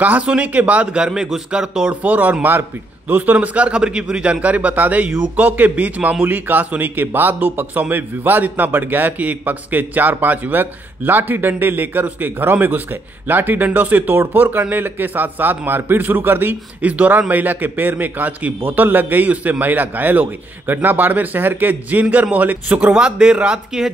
कहासुनी के बाद घर में घुसकर तोड़फोड़ और मारपीट। दोस्तों, नमस्कार। खबर की पूरी जानकारी बता दें, युवकों के बीच मामूली कहासुनी के बाद दो पक्षों में विवाद इतना बढ़ गया कि एक पक्ष के चार पाँच युवक लाठी डंडे लेकर उसके घरों में घुस गए। लाठी डंडों से तोड़फोड़ करने के साथ साथ मारपीट शुरू कर दी। इस दौरान महिला के पैर में कांच की बोतल लग गई, उससे महिला घायल हो गई। घटना बाड़मेर शहर के जीनगर मोहल्ले शुक्रवार देर रात की है।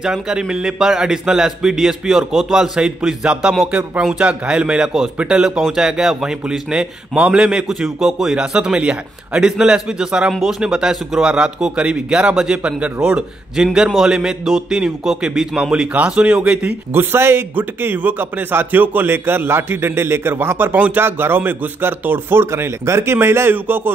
जानकारी मिलने पर एडिशनल एसपी, डीएसपी और कोतवाल सहित पुलिस जाब्ता मौके पर पहुँचा। घायल महिला को हॉस्पिटल पहुँचाया गया। वहीं पुलिस ने मामले में कुछ युवकों को हिरासत में लिया है। है एडिशनल एसपी जसाराम बोस ने बताया, शुक्रवार रात को करीब 11 बजे पनगढ़ रोड जिनगर मोहल्ले में दो तीन युवकों के बीच मामूली कहासुनी हो गई थी। गुस्साए एक गुट के युवक अपने साथियों को लेकर लाठी डंडे लेकर वहाँ पर पहुँचा, घरों में घुसकर तोड़फोड़ करने लगे। घर की महिला युवकों को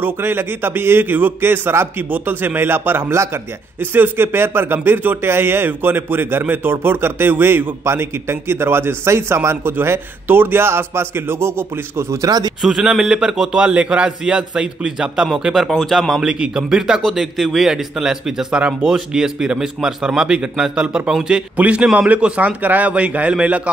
रोकने लगी, तभी एक युवक के शराब की बोतल से महिला पर हमला कर दिया। इससे उसके पैर पर गंभीर चोटें आई है। युवकों ने पूरे घर में तोड़फोड़ करते हुए युवक पानी की टंकी, दरवाजे सहित सामान को जो है तोड़ दिया। आसपास के लोगों को पुलिस को सूचना दी। सूचना मिलने पर कोतवाल, लेखराज सिया सहित पुलिस जाब्ता मौके पर पहुँचा। मामले की गंभीरता को देखते हुए additional SP Jasaram Bose, DSP Ramesh Kumar Sharma भी घटनास्थल पर पहुँचे। पुलिस ने मामले को शांत कराया। वहीं घायल महिला का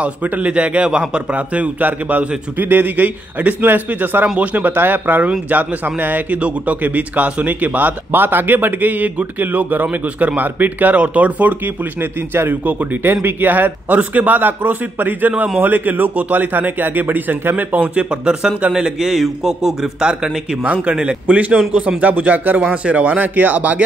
हॉस्पिटल ले जाया गया। वहाँ पर प्राथमिक उपचार के बाद उसे छुट्टी दे दी गई। एडिशनल एसपी जसाराम बोस ने बताया, प्रारंभिक जाँच में सामने आया की दो गुटों के बीच कहा सुनी के बाद बात आगे बढ़ गई। एक गुट के लोग घरों में घुसकर मारपीट कर और तोड़फोड़ की। पुलिस ने तीन चार युवकों को डिटेन भी किया है और उसके बाद आक्रोशित परिजन व मोहल्ले के लोग कोतवाली थाने के आगे बड़ी संख्या में पहुँचे, प्रदर्शन करने लगे। युवकों को गिरफ़्तार करने की मांग करने लगे पुलिस ने उनको समझा बुझाकर वहाँ से रवाना किया। अब आगे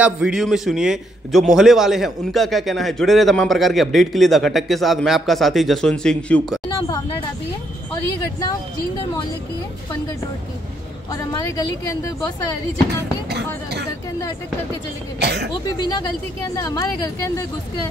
आप वीडियो में सुनिए जो मोहल्ले वाले हैं उनका क्या कहना है? जुड़े रहे तमाम प्रकार के अपडेट के लिए द घटक के साथ। मैं आपका साथी जसवंत सिंह शिवकर। नाम भावना डाबी है और ये घटना जींदर मोहल्ले की है पनगढ़ रोड की। और हमारे गली के अंदर बहुत सारे हरिजन आके और घर के अंदर अटैक करके चले गए। वो भी बिना गलती के अंदर हमारे घर के अंदर घुस गए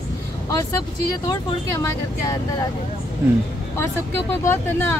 और सब चीज़ें तोड़ फोड़ के हमारे घर के अंदर आ गए। और सबके ऊपर बहुत ना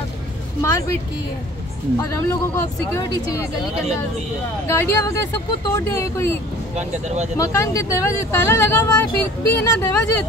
मारपीट की है। और हम लोगों को अब सिक्योरिटी चाहिए गली के अंदर। गाड़ियाँ वगैरह सबको तोड़ दिया है कोई। मकान के दरवाजे ताला लगा हुआ है फिर भी है ना दरवाजे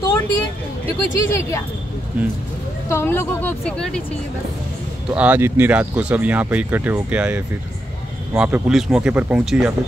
तोड़ दिए। ये कोई चीज़ है क्या? तो हम लोगों को अब सिक्योरिटी चाहिए बस। तो आज इतनी रात को सब यहाँ पे इकट्ठे होके आए फिर? वहाँ पे पुलिस मौके पर पहुँची या फिर?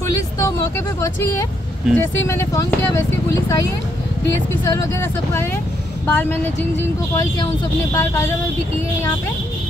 पुलिस तो मौके पे पहुँची है। जैसे ही मैंने फ़ोन किया वैसे ही पुलिस आई है। डीएसपी सर वगैरह सब आए हैं। बाहर मैंने जिन जिन को कॉल किया उन सबने बाहर कार्रवाई भी की है यहाँ पे।